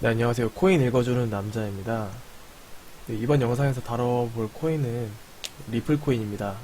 네, 안녕하세요. 코인 읽어주는 남자입니다. 네, 이번 영상에서 다뤄볼 코인은 리플 코인입니다.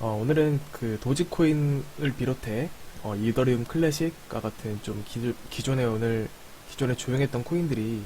어, 오늘은 그 도지코인을 비롯해 어, 이더리움 클래식과 같은 좀 기, 기존에 오늘 기존에 조용했던 코인들이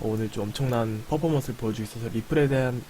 어, 오늘 좀 엄청난 퍼포먼스를 보여주고 있어서 리플에 대한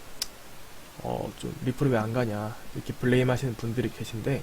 어, 좀 리플을 왜안 가냐 이렇게 블레임 하시는 분들이 계신데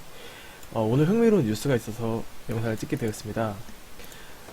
어, 오늘 흥미로운 뉴스가 있어서 영상을 찍게 되었습니다.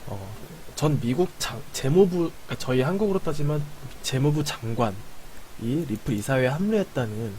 어, 전 미국 장- 재무부 그러니까 저희 한국으로 따지면 재무부 장관이 리플 이사회에 합류했다는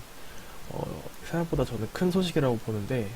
어, 생각보다 저는 큰 소식이라고 보는데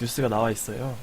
뉴스가 나와 있어요.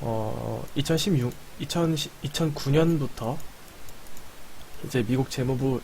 어, 2016, 2010, 2009년부터 이제 미국 재무부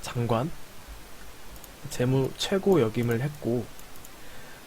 장관 재무 최고 역임을 했고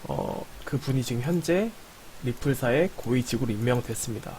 어, 그 분이 지금 현재 리플사의 고위직으로 임명됐습니다.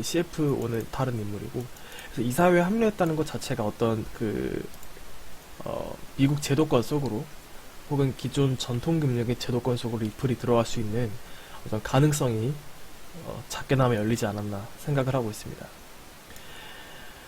CF 오늘 다른 인물이고 그래서 이사회에 합류했다는 것 자체가 어떤 그 어, 미국 제도권 속으로 혹은 기존 전통 금융의 제도권 속으로 리플이 들어갈 수 있는 어떤 가능성이 어, 작게나마 열리지 않았나 생각을 하고 있습니다.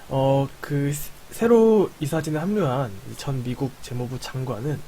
어, 그 시- 새로 이사진에 합류한 이전 미국 재무부 장관은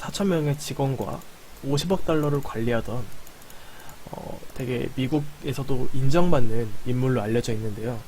4천 명의 직원과 50억 달러를 관리하던 어, 되게 미국에서도 인정받는 인물로 알려져 있는데요.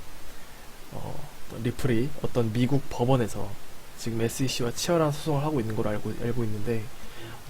어, 리플이 어떤 미국 법원에서 지금 SEC와 치열한 소송을 하고 있는 걸로 알고, 알고 있는데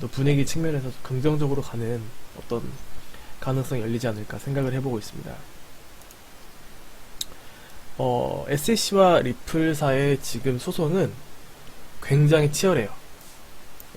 또 분위기 측면에서 긍정적으로 가는 어떤 가능성이 열리지 않을까 생각을 해보고 있습니다. 어, SEC와 리플사의 지금 소송은 굉장히 치열해요.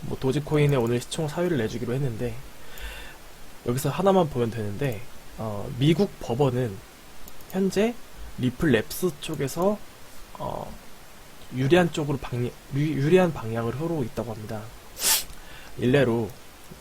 뭐 도지코인에 오늘 시총 사유를 내주기로 했는데 여기서 하나만 보면 되는데 어, 미국 법원은 현재 리플 랩스 쪽에서 어, 유리한 쪽으로 유- 유리한 방향을 흐르고 있다고 합니다. 일례로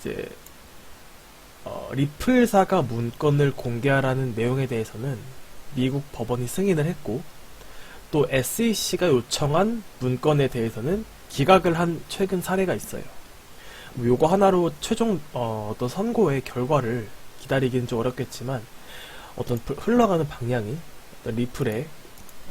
이제 어, 리플사가 문건을 공개하라는 내용에 대해서는 미국 법원이 승인을 했고 또 SEC가 요청한 문건에 대해서는 기각을 한 최근 사례가 있어요. 뭐 요거 하나로 최종 어, 떤 선고의 결과를 기다리기는 좀 어렵겠지만 어떤 부- 흘러가는 방향이 어떤 리플에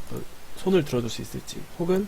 어떤 손을 들어줄 수 있을지 혹은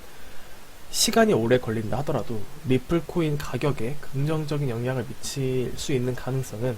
시간이 오래 걸린다 하더라도 리플 코인 가격에 긍정적인 영향을 미칠 수 있는 가능성은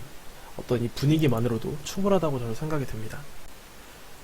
어떤 이 분위기만으로도 충분하다고 저는 생각이 듭니다.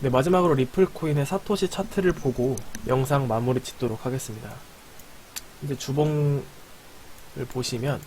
네, 마지막으로 리플 코인의 사토시 차트를 보고 영상 마무리 짓도록 하겠습니다. 이제 주봉을 보시면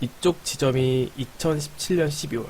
이쪽 지점이 2017년 12월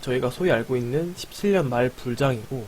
저희가 소위 알고 있는 17년 말 불장이고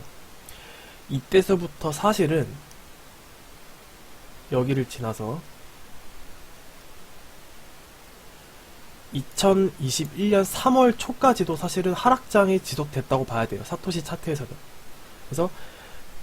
이때서부터 사실은 여기를 지나서 2021년 3월 초까지도 사실은 하락장이 지속됐다고 봐야 돼요. 사토시 차트에서는. 그래서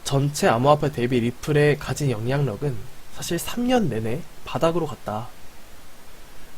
전체 암호화폐 대비 리플의 가진 영향력은 사실 3년 내내 바닥으로 갔다.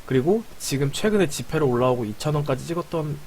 그리고 지금 최근에 지폐로 올라오고 2,000원까지 찍었던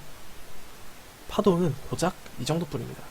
파도는 고작 이 정도뿐입니다.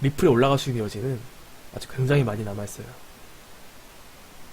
리플에 올라갈 수 있는 여지는 아직 굉장히 많이 남아있어요.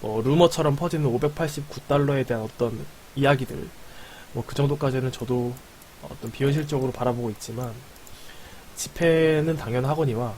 뭐, 루머처럼 퍼지는 589달러에 대한 어떤 이야기들, 뭐, 그 정도까지는 저도 어떤 비현실적으로 바라보고 있지만, 지폐는 당연하거니와,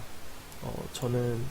어, 저는,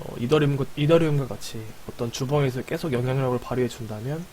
어, 이더리움과, 이더리움과 같이 어떤 주봉에서 계속 영향력을 발휘해 준다면,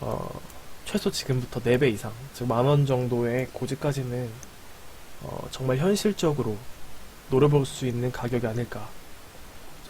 어, 최소 지금부터 4배 이상, 즉 만원 정도의 고지까지는, 어, 정말 현실적으로 노려볼 수 있는 가격이 아닐까.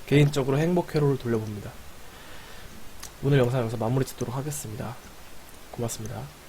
개인적으로 행복 회로를 돌려봅니다. 오늘 영상 여기서 마무리 짓도록 하겠습니다. 고맙습니다.